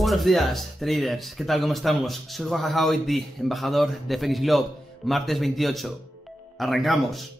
buenos días, traders. ¿Qué tal? ¿Cómo estamos? Soy Juan Hawaiti, embajador de FX Globe, martes 28. Arrancamos.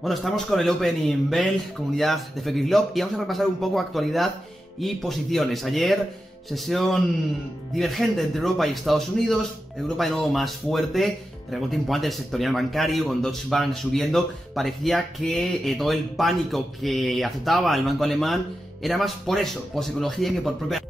Bueno, estamos con el Opening Bell, comunidad de FX Globe, y vamos a repasar un poco actualidad y posiciones. Ayer, sesión divergente entre Europa y Estados Unidos. Europa de nuevo más fuerte, rebote importante del sectorial bancario, con Deutsche Bank subiendo. Parecía que eh, todo el pánico que azotaba al banco alemán era más por eso, por psicología, que por propia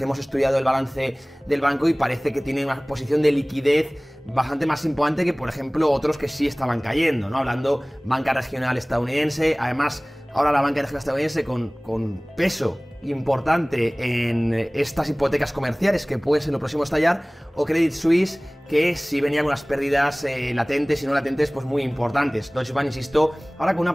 Hemos estudiado el balance del banco y parece que tiene una posición de liquidez bastante más importante que, por ejemplo, otros que sí estaban cayendo, ¿no? Hablando banca regional estadounidense, además, ahora la banca regional estadounidense con, peso importante en estas hipotecas comerciales que pueden ser lo próximo a estallar, o Credit Suisse que sí venía con unas pérdidas eh, latentes y no latentes pues muy importantes. Deutsche Bank, insisto, ahora con una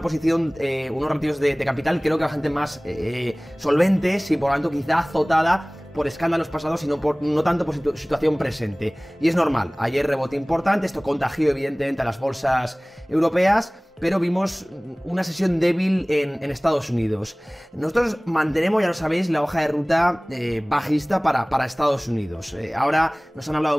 posición, eh, unos ratios de, capital creo que bastante más eh, solventes y por lo tanto quizá azotada por escándalos pasados y no, por, no tanto por situación presente. Y es normal, ayer rebote importante, esto contagió evidentemente a las bolsas europeas, pero vimos una sesión débil en, Estados Unidos. Nosotros mantenemos, ya lo sabéis, la hoja de ruta eh, bajista para, para, Estados Unidos. Eh, ahora nos han hablado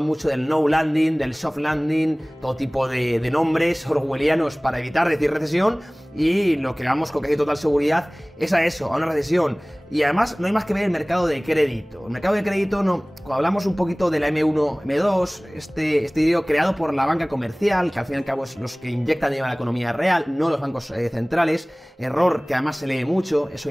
mucho del no landing, del soft landing, todo tipo de, nombres orwellianos para evitar decir recesión y lo que vamos con casi total seguridad es a eso, a una recesión. Y además no hay más que ver el mercado de crédito. El mercado de crédito, no, cuando hablamos un poquito de la M1, M2, este, este video creado por la banca comercial, que al fin y al cabo es los que inyectan dinero a la economía real, no los bancos eh, centrales, error que además se lee mucho, eso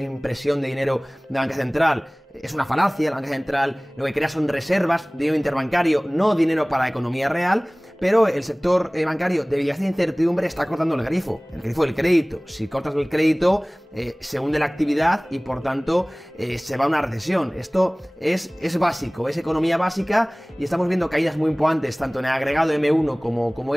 impresión de dinero de banca central. Es una falacia, la banca central lo que crea son reservas, dinero interbancario, no dinero para la economía real pero el sector eh, bancario de de incertidumbre está cortando el grifo, el grifo del crédito. Si cortas el crédito, eh, se hunde la actividad y por tanto se va a una recesión. Esto es, es básico, es economía básica y estamos viendo caídas muy importantes tanto en el agregado M1 como, como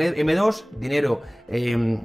M2, dinero em,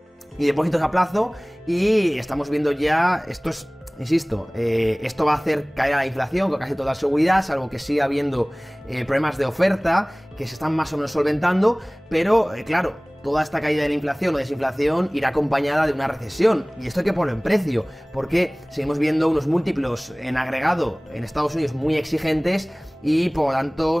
y depósitos a plazo y estamos viendo ya, esto es Insisto, eh, esto va a hacer caer a la inflación con casi toda seguridad, salvo que siga habiendo eh, problemas de oferta que se están más o menos solventando, pero eh, claro, toda esta caída de la inflación o desinflación irá acompañada de una recesión. Y esto hay que ponerlo en precio, porque seguimos viendo unos múltiplos en agregado en Estados Unidos muy exigentes y por lo tanto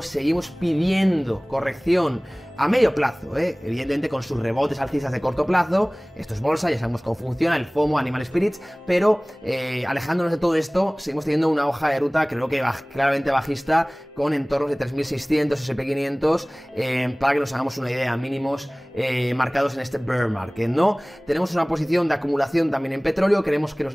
seguimos pidiendo corrección a medio plazo, ¿eh? evidentemente con sus rebotes alcistas de corto plazo, esto es bolsa, ya sabemos cómo funciona, el FOMO, Animal Spirits, pero eh, alejándonos de todo esto, seguimos teniendo una hoja de ruta creo que claramente bajista, con entornos de 3.600, SP500, eh, para que nos hagamos una idea, mínimos eh, marcados en este bear market, ¿no? Tenemos una posición de acumulación también en petróleo, creemos que los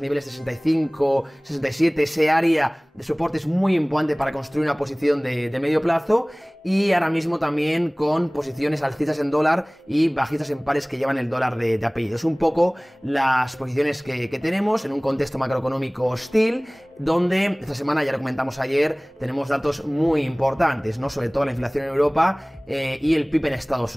niveles 65, 67, ese área de soporte es muy importante para construir una posición de, medio plazo, y ahora mismo también con posiciones alcistas en dólar y bajistas en pares que llevan el dólar de, apellido. Es un poco las posiciones que, tenemos en un contexto macroeconómico hostil, donde esta semana, ya lo comentamos ayer, tenemos datos muy importantes, ¿no? Sobre todo la inflación en Europa eh, y el PIB en Estados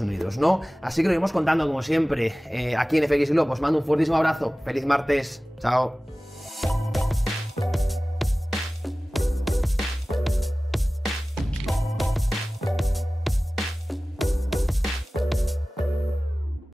Unidos, ¿no? Así que lo iremos contando como siempre eh, aquí en FX Globo. Os mando un fuertísimo abrazo. Feliz martes. Chao.